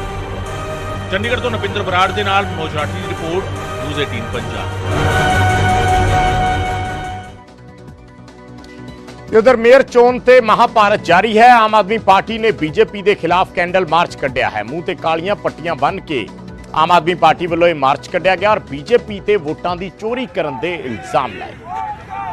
ਚੰਡੀਗੜ੍ਹ ਤੋਂ ਨਪਿੰਦਰ ਬਰਾੜ ਦੇ ਨਾਲ ਮਨੋਜ ਰਾਠੀ ਦੀ ਰਿਪੋਰਟ ਨਿਊਜ਼ 18 ਪੰਜਾਬ ਤੇ ਮੇਅਰ ਚੋਣ ਤੇ ਮਹਾਭਾਰਤ ਜਾਰੀ ਹੈ ਆਮ ਆਦਮੀ ਪਾਰਟੀ ਨੇ ਬੀਜੇਪੀ ਦੇ ਖਿਲਾਫ ਕੈਂਡਲ ਮਾਰਚ ਕੱਢਿਆ ਹੈ ਮੂੰਹ ਤੇ ਕਾਲੀਆਂ ਪੱਟੀਆਂ ਬੰਨ੍ਹ ਕੇ ਆਮ ਆਦਮੀ ਪਾਰਟੀ ਵੱਲੋਂ ਇਹ ਮਾਰਚ ਕੱਢਿਆ ਗਿਆ ਔਰ ਬੀਜੇਪੀ ਤੇ ਵੋਟਾਂ ਦੀ ਚੋਰੀ ਕਰਨ ਦੇ ਇਲਜ਼ਾਮ ਲਾਏ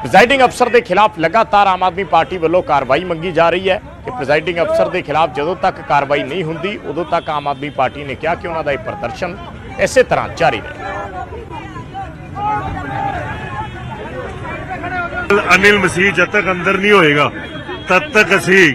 ਪ੍ਰੈਜ਼ਾਈਡਿੰਗ ਅਫਸਰ ਦੇ ਖਿਲਾਫ ਲਗਾਤਾਰ ਆਮ ਆਦਮੀ ਪਾਰਟੀ ਵੱਲੋਂ ਕਾਰਵਾਈ ਮੰਗੀ ਜਾ ਰਹੀ ਹੈ ਕਿ ਪ੍ਰੈਜ਼ਾਈਡਿੰਗ ਅਫਸਰ ਦੇ ਖਿਲਾਫ ਜਦੋਂ ਤੱਕ ਕਾਰਵਾਈ ਨਹੀਂ ਹੁੰਦੀ ਉਦੋਂ ਤੱਕ ਆਮ ਆਦਮੀ ਪਾਰਟੀ ਨੇ ਕਿਹਾ ਕਿ ਉਹਨਾਂ ਦਾ ਇਹ ਪ੍ਰਦਰਸ਼ਨ ਇਸੇ ਤਰ੍ਹਾਂ ਜਾਰੀ ਰਹੇ ਅਨਿਲ ਮਸੀਹ ਜਦ ਤੱਕ ਅੰਦਰ ਨਹੀਂ ਹੋਏਗਾ, ਤਦ ਤੱਕ ਅਸੀਂ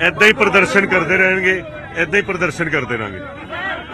ਐਦਾਂ ਹੀ ਪ੍ਰਦਰਸ਼ਨ ਕਰਦੇ ਰਹਿਣਗੇ ਐਦਾਂ ਹੀ ਪ੍ਰਦਰਸ਼ਨ ਕਰਦੇ ਰਹਾਂਗੇ।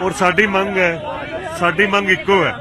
ਔਰ ਸਾਡੀ ਮੰਗ ਹੈ, ਸਾਡੀ ਮੰਗ ਇੱਕੋ ਹੈ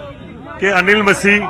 ਕਿ ਅਨਿਲ ਮਸੀਹ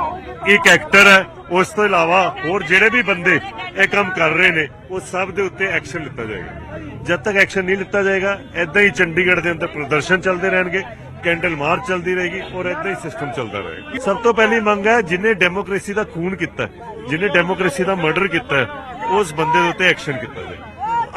ਇੱਕ ਐਕਟਰ ਹੈ। ਉਸ ਤੋਂ ਇਲਾਵਾ ਹੋਰ ਜਿਹੜੇ ਵੀ ਬੰਦੇ ਇਹ ਕੰਮ ਕਰ ਰਹੇ ਨੇ, ਉਹ ਸਭ ਦੇ ਉੱਤੇ ਐਕਸ਼ਨ ਲਿੱਤਾ ਜਾਏਗਾ। ਜਦ ਤੱਕ ਐਕਸ਼ਨ ਨਹੀਂ ਲਿੱਤਾ ਜਾਏਗਾ ਐਦਾਂ ਹੀ ਚੰਡੀਗੜ੍ਹ ਦੇ ਅੰਦਰ ਪ੍ਰਦਰਸ਼ਨ ਚੱਲਦੇ ਰਹਿਣਗੇ। ਕੈਂਡਲ ਮਾਰਚ ਚੱਲਦੀ ਰਹੇਗੀ ਔਰ ਇਦਾਂ ਹੀ ਸਿਸਟਮ ਚੱਲਦਾ ਰਹੇਗਾ। ਸਭ ਤੋਂ ਪਹਿਲੀ ਮੰਗ ਹੈ ਜਿਨੇ ਡੈਮੋਕ੍ਰੇਸੀ ਦਾ ਖੂਨ ਕੀਤਾ ਜਿਨੇ ਡੈਮੋਕ੍ਰੇਸੀ ਦਾ ਮਰਡਰ ਕੀਤਾ ਉਸ ਬੰਦੇ ਦੇ ਉੱਤੇ ਐਕਸ਼ਨ ਕੀਤਾ ਜਾਏ।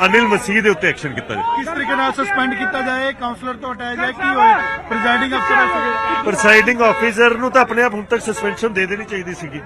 ਅਨਿਲ ਮਸੀਹ ਦੇ ਉੱਤੇ ਐਕਸ਼ਨ ਕੀਤਾ ਜਾਏ। ਕਿਸ ਤਰੀਕੇ ਨਾਲ ਸਸਪੈਂਡ ਕੀਤਾ ਜਾਏ ਕਾਉਂਸਲਰ ਤੋਂ ਹਟਾਇਆ ਜਾਏ ਕੀ ਹੋਏ ਪ੍ਰੈਜ਼ਾਈਡਿੰਗ ਅਫਸਰ ਪ੍ਰੈਜ਼ਾਈਡਿੰਗ ਆਫੀਸਰ ਨੂੰ ਤਾਂ ਆਪਣੇ ਆਪ ਹੁਣ ਤੱਕ ਸਸਪੈਂਸ਼ਨ ਦੇ ਦੇਣੀ ਚਾਹੀਦੀ ਸੀਗੀ।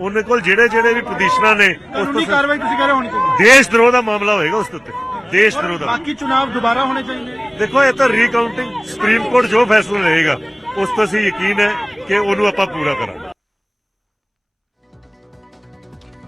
ਉਹਨੇ ਕੋਲ ਜਿਹੜੇ ਜਿਹੜੇ ਵੀ ਪੋਜੀਸ਼ਨਾਂ ਨੇ ਉਸ ਤੋਂ ਕਾਰਵਾਈ ਤੁਸੀਂ ਕਹਿ ਰਹੇ ਹੋਣੀ ਚਾਹੀਦੀ। ਦੇਸ਼ ਦਰੋਹ ਦਾ ਮਾਮਲਾ ਹੋਏਗਾ ਉਸ ਉੱਤੇ। ਦੇਸ਼ ਦਾ ਬਾਕੀ ਚੁਣਾਵ ਦੁਬਾਰਾ ਹੋਣੇ ਚਾਹੀਦੇ ਦੇਖੋ ਇਹ ਤਾਂ ਰੀਕਾਊਂਟਿੰਗ ਸੁਪਰੀਮ ਕੋਰਟ ਜੋ ਫੈਸਲਾ ਲਏਗਾ ਉਸ ਤੋਂ ਅਸੀਂ ਯਕੀਨ ਹੈ ਕਿ ਉਹਨੂੰ ਆਪਾਂ ਪੂਰਾ ਕਰਾਂਗੇ।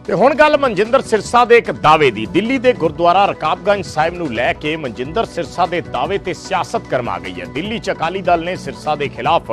ਤੇ ਹੁਣ ਗੱਲ ਮਨਜਿੰਦਰ ਸਿਰਸਾ ਦੇ ਇੱਕ ਦਾਅਵੇ ਦੀ। ਦਿੱਲੀ ਦੇ ਗੁਰਦੁਆਰਾ ਰਕਾਬਗੰਜ ਸਾਹਿਬ ਨੂੰ ਲੈ ਕੇ ਮਨਜਿੰਦਰ ਸਿਰਸਾ ਦੇ ਦਾਅਵੇ ਤੇ ਸਿਆਸਤ ਕਰਮਾ ਗਈ ਹੈ। ਦਿੱਲੀ ਚ ਅਕਾਲੀ ਦਲ ਨੇ ਸਿਰਸਾ ਦੇ ਖਿਲਾਫ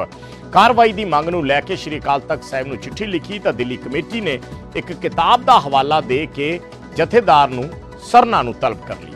ਕਾਰਵਾਈ ਦੀ ਮੰਗ ਨੂੰ ਲੈ ਕੇ ਸ਼੍ਰੀ ਅਕਾਲ ਤਖਤ ਸਾਹਿਬ ਨੂੰ ਚਿੱਠੀ ਲਿਖੀ ਤਾਂ ਦਿੱਲੀ ਕਮੇਟੀ ਨੇ ਇੱਕ ਕਿਤਾਬ ਦਾ ਹਵਾਲਾ ਦੇ ਕੇ ਜਥੇਦਾਰ ਨੂੰ ਸਰਨਾ ਨੂੰ ਤਲਬ ਕਰ ਲਈ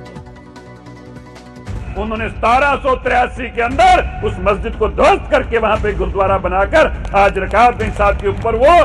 उन्होंने सतारह के अंदर उस मस्जिद को ध्वस्त करके वहां पे गुरुद्वारा बनाकर आज रकाबगंज साहब के ऊपर वो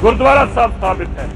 गुरुद्वारा साहब स्थापित है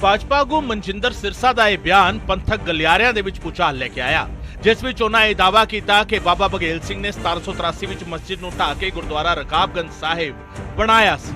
ਭਾਜਪਾ ਆਗੂ ਮਨਜਿੰਦਰ ਸਿਰਸਾ ਦਾ ਇਹ ਬਿਆਨ ਪੰਥਕ ਗਲਿਆਰਿਆਂ ਦੇ ਵਿੱਚ ਭੁਚਾਲ ਲੈ ਕੇ ਆਇਆ ਜਿਸ ਵਿੱਚ ਉਹਨਾਂ ਇਹ ਦਾਅਵਾ ਕੀਤਾ ਕਿ ਬਾਬਾ ਬਗੇਲ ਸਿੰਘ ਨੇ 1783 ਵਿੱਚ ਮਸਜਿਦ ਨੂੰ ਢਾਹ ਕੇ ਗੁਰਦੁਆਰਾ ਰਕਾਬਗੰਜ ਸਾਹਿਬ ਬਣਾਇਆ ਸੀ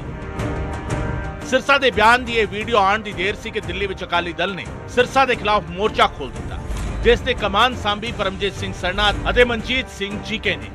ਸਿਰਸਾ ਦੇ ਬਿਆਨ ਦੀ ਇਹ ਵੀਡੀਓ ਆਉਣ ਦੀ ਦੇਰ ਸੀ ਕਿ ਦਿੱਲੀ ਵਿੱਚ ਅਕਾਲੀ ਦਲ ਨੇ ਸਿਰਸਾ ਦੇ ਖਿਲਾਫ ਮੋਰਚਾ ਖੋਲ ਦਿੱਤਾ, ਜਿਸ ਤੇ ਕਮਾਨ ਸਾਂਭੀ ਪਰਮਜੀਤ ਸਿੰਘ ਸਰਨਾ ਅਤੇ ਮਨਜੀਤ ਸਿੰਘ ਜੀਕੇ ਨੇ।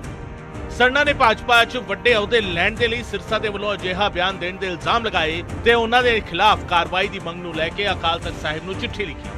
ਸਰਨਾ ਨੇ ਭਾਜਪਾ 'ਚ ਵੱਡੇ ਅਹੁਦੇ ਲੈਣ ਦੇ ਲਈ ਸਿਰਸਾ ਦੇ ਵੱਲੋਂ ਅਜਿਹਾ ਬਿਆਨ ਦੇਣ ਦੇ ਇਲਜ਼ਾਮ ਲਗਾਏ ਤੇ ਉਹਨਾਂ ਦੇ ਖਿਲਾਫ ਕਾਰਵਾਈ ਦੀ ਮੰਗ ਨੂੰ ਲੈ ਕੇ ਅਕਾਲ ਤਖਤ ਸਾਹਿਬ ਨੂੰ ਚਿੱਠੀ ਲਿਖੀ।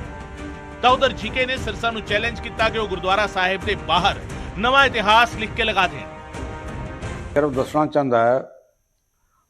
ਤਾਂ ਉਧਰ ਜੀਕੇ ਨੇ ਸਿਰਸਾ ਨੂੰ ਚੈਲੰਜ ਕੀਤਾ ਕਿ ਉਹ ਗੁਰਦੁਆਰਾ ਸਾਹਿਬ ਦੇ ਬਾਹਰ ਨਵਾਂ ਇਤਿਹਾਸ ਲਿਖ ਕੇ ਲਗਾ ਦੇਣ। ਸਿਰਫ ਦੱਸਣਾ ਚਾਹੁੰਦਾ ਹੈ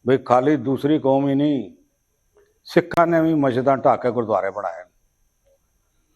ਵੀ ਖਾਲੀ ਦੂਸਰੀ ਕੌਮ ਹੀ ਨਹੀਂ, ਸਿੱਖਾਂ ਨੇ ਵੀ ਮਸਜਿਦਾਂ ਢਾਹ ਕੇ ਗੁਰਦੁਆਰੇ ਬਣਾਏ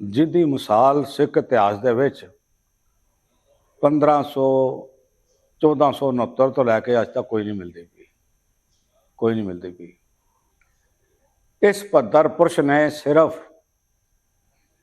ਜਿਹਦੀ ਮਿਸਾਲ ਸਿੱਖ ਇਤਿਹਾਸ ਦੇ ਵਿੱਚ 1500 1469 ਤੋਂ ਲੈ ਕੇ ਅੱਜ ਤੱਕ ਕੋਈ ਨਹੀਂ ਮਿਲਦੀ ਪਈ। ਕੋਈ ਨਹੀਂ ਮਿਲਦੀ ਪਈ। ਇਸ ਪੱਧਰ ਪੁਰਸ਼ ਨੇ ਸਿਰਫ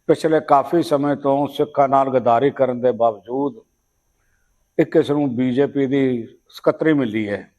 ਪਿਛਲੇ ਕਾਫੀ ਸਮੇਂ ਤੋਂ ਸਿੱਖਾਂ ਨਾਲ ਗਦਾਰੀ ਕਰਨ ਦੇ ਬਾਵਜੂਦ ਇੱਕ ਕਿਸ ਨੂੰ ਬੀਜੇਪੀ ਦੀ ਸਕੱਤਰੀ ਮਿਲੀ ਹੈ।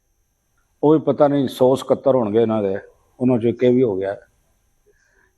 ਉਹ ਵੀ ਪਤਾ ਨਹੀਂ 100 ਸਕੱਤਰ ਹੋਣਗੇ ਇਹਨਾਂ ਦੇ, ਉਹਨਾਂ ਚੋਂ ਇੱਕ ਵੀ ਹੋ ਗਿਆ।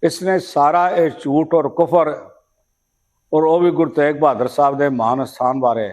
ਇਸਨੇ ਸਾਰਾ ਇਹ ਝੂਠ ਔਰ ਕੁਫਰ ਔਰ ਉਹ ਵੀ ਗੁਰੂ ਤੇਗ ਬਹਾਦਰ ਸਾਹਿਬ ਦੇ ਮਹਾਨ ਸਥਾਨ ਬਾਰੇ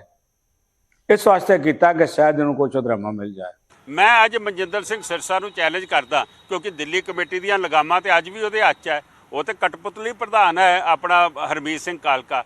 ਇਸ ਵਾਸਤੇ ਕੀਤਾ ਕਿ ਸ਼ਾਇਦ ਇਹਨੂੰ ਕੋਈ ਚੁਦਰਮਾ ਮਿਲ ਜਾਏ। ਮੈਂ ਅੱਜ ਮਨਜਿੰਦਰ ਸਿੰਘ ਸਿਰਸਾ ਨੂੰ ਚੈਲੰਜ ਕਰਦਾ ਕਿਉਂਕਿ ਦਿੱਲੀ ਕਮੇਟੀ ਦੀਆਂ ਲਗਾਮਾਂ ਤੇ ਅੱਜ ਵੀ ਉਹਦੇ ਹੱਥ ਹੈ। ਉਹ ਤੇ ਕਟਪੁਤਲੀ ਪ੍ਰਧਾਨ ਹੈ ਆਪਣਾ ਹਰਮੀਤ ਸਿੰਘ ਕਾਲਕਾ।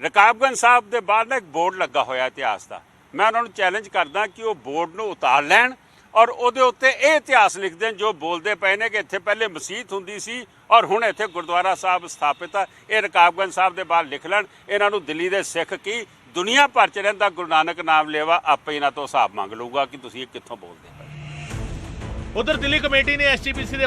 ਰਕਾਬਗੰਜ ਸਾਹਿਬ ਦੇ ਬਾਹਰ ਨਾ ਇੱਕ ਬੋਰਡ ਲੱਗਾ ਹੋਇਆ ਇਤਿਹਾਸ ਦਾ। ਮੈਂ ਉਹਨਾਂ ਨੂੰ ਚੈਲੰਜ ਕਰਦਾ ਕਿ ਉਹ ਬੋਰਡ ਨੂੰ ਉਤਾਰ ਲੈਣ ਔਰ ਉਹਦੇ ਉੱਤੇ ਇਹ ਇਤਿਹਾਸ ਲਿਖਦੇ ਨੇ, ਜੋ ਬੋਲਦੇ ਪਏ ਨੇ ਕਿ ਇੱਥੇ ਪਹਿਲੇ ਮਸਜਿਦ ਹੁੰਦੀ ਸੀ ਔਰ ਹੁਣ ਇੱਥੇ ਗੁਰਦੁਆਰਾ ਸਾਹਿਬ ਸਥਾਪਿਤ ਆ। ਇਹ ਰਕਾਬਗੰਜ ਸਾਹਿਬ ਦੇ ਬਾਹਰ ਲਿਖ ਲੈਣ, ਇਹਨਾਂ ਨੂੰ ਦਿੱਲੀ ਦੇ ਸਿੱਖ ਕੀ ਦੁਨੀਆ ਭਰ ਚ ਰਹਿੰਦਾ ਗੁਰੂ ਨਾਨਕ ਨਾਮ ਲੇਵਾ, ਆਪੇ ਇਹਨਾਂ ਤੋਂ ਹਿਸਾਬ ਮੰਗ ਲਊਗਾ ਕਿ ਤੁਸੀਂ ਇਹ ਕਿੱਥੋਂ ਬੋਲਦੇ ਪਏ। ਉਧਰ ਦਿੱਲੀ ਕਮੇਟੀ ਨੇ ਐਸਟੀਪੀਸੀ ਦੇ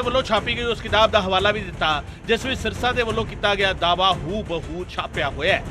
ਵੱਲੋਂ ਛਾਪੀ ਗਈ, ਉਸ ਕਿਤਾਬ ਦਾ ਹਵਾਲਾ ਵੀ ਦਿੱਤਾ, ਜਿਸ ਵਿੱਚ ਸਿਰਸਾ ਦੇ ਵੱਲੋਂ ਕੀਤਾ ਗਿਆ ਦਾਵਾ ਹੂ ਬਹੂ ਛਾਪਿਆ ਹੋਇਆ ਹੈ।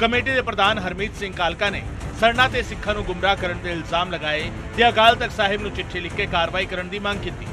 ਕਮੇਟੀ ਦੇ ਪ੍ਰਧਾਨ ਹਰਮੀਤ ਸਿੰਘ ਕਾਲਕਾ ਨੇ ਸਰਨਾ ਤੇ ਸਿੱਖਾਂ ਨੂੰ ਗੁੰਮਰਾਹ ਕਰਨ ਦੇ ਇਲਜ਼ਾਮ ਲਗਾਏ ਤੇ ਅਕਾਲ ਤਖਤ ਸਾਹਿਬ ਨੂੰ ਚਿੱਠੀ ਲਿਖ ਕੇ ਕਾਰਵਾਈ ਕਰਨ ਦੀ ਮੰਗ ਕੀਤੀ।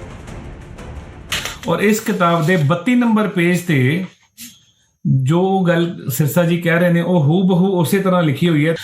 ਔਰ ਇਸ ਕਿਤਾਬ ਦੇ 32 ਨੰਬਰ ਪੇਜ ਤੇ ਜੋ ਗੱਲ ਸਿਰਸਾ ਜੀ ਕਹਿ ਰਹੇ ਨੇ, ਉਹ ਹੂ ਬਹੂ ਉਸੇ ਤਰ੍ਹਾਂ ਲਿਖੀ ਹੋਈ ਹੈ।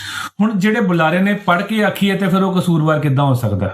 ਹੁਣ ਜਿਹੜੇ ਬੁਲਾਰੇ ਨੇ ਪੜ੍ਹ ਕੇ ਆਖੀ ਹੈ ਤੇ ਫਿਰ ਉਹ ਕਸੂਰਵਾਰ ਕਿੱਦਾਂ ਹੋ ਸਕਦਾ?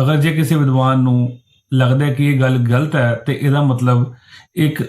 ਅਗਰ ਜੇ ਕਿਸੇ ਵਿਦਵਾਨ ਨੂੰ ਲੱਗਦਾ ਕਿ ਇਹ ਗੱਲ ਗਲਤ ਹੈ ਤੇ ਇਹਦਾ ਮਤਲਬ ਇੱਕ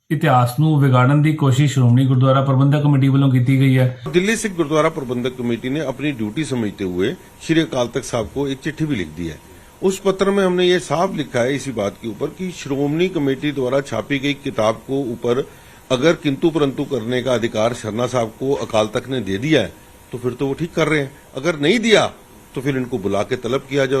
ਇਤਿਹਾਸ ਨੂੰ ਵਿਗਾੜਨ ਦੀ ਕੋਸ਼ਿਸ਼ ਸ਼੍ਰੋਮਣੀ ਗੁਰਦੁਆਰਾ ਪ੍ਰਬੰਧਕ ਕਮੇਟੀ ਵੱਲੋਂ ਕੀਤੀ ਗਈ ਹੈ दिल्ली सिख गुरुद्वारा प्रबंधक कमेटी ने अपनी ड्यूटी समझते हुए श्री अकाल तख्त साहब को एक चिट्ठी भी लिख दी है उस पत्र में हमने ये साफ लिखा है इसी बात के ऊपर कि श्रोमणी कमेटी द्वारा छापी गई किताब को ऊपर अगर किंतु परंतु करने का अधिकार शर्मा साहब को अकाल तख्त ने दे दिया है तो फिर तो वो ठीक कर रहे हैं अगर नहीं दिया तो फिर इनको बुला के तलब किया जाए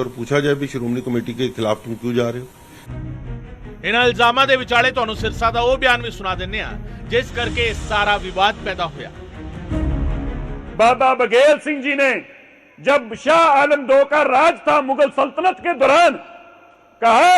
और पूछा जाए भी श्रोमणी कमेटी के खिलाफ तुम क्यों जा रहे हो ਇਹਨਾਂ ਇਲਜ਼ਾਮਾਂ ਦੇ ਵਿਚਾਲੇ ਤੁਹਾਨੂੰ ਸਿਰਸਾ ਦਾ ਉਹ ਬਿਆਨ ਵੀ ਸੁਣਾ ਦਿੰਨੇ ਆ ਜਿਸ ਕਰਕੇ ਇਹ ਸਾਰਾ ਵਿਵਾਦ ਪੈਦਾ ਹੋਇਆ बाबा बघेल सिंह जी ने जब शाह आलम दो का राज था मुगल सल्तनत के दौरान कहा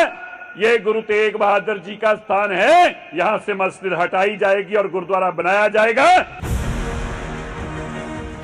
ये गुरु तेग बहादुर जी का स्थान है यहां से मस्जिद हटाई जाएगी और गुरुद्वारा बनाया जाएगा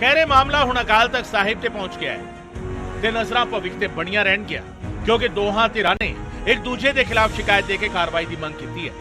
ਖੈਰੇ ਮਾਮਲਾ ਹੁਣ ਅਕਾਲ ਤਖਤ ਸਾਹਿਬ ਤੇ ਪਹੁੰਚ ਗਿਆ ਹੈ ਤੇ ਨਜ਼ਰਾਂ ਭਵਿੱਖ ਤੇ ਬਣੀਆਂ ਰਹਿਣਗੀਆਂ ਕਿਉਂਕਿ ਦੋਹਾਂ ਧਿਰਾਂ ਨੇ ਇੱਕ ਦੂਜੇ ਦੇ ਖਿਲਾਫ ਸ਼ਿਕਾਇਤ ਦੇ ਕੇ ਕਾਰਵਾਈ ਦੀ ਮੰਗ ਕੀਤੀ ਹੈ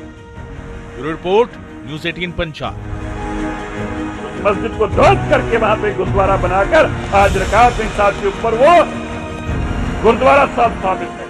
ਬਿਊਰੋ ਰਿਪੋਰਟ ਨਿਊਜ਼ 18 ਪੰਜਾਬ मस्जिद को ध्वस्त करके वहां पे गुरुद्वारा बनाकर आज रकाब सिंह साहब के ऊपर वो गुरुद्वारा साहब स्थापित है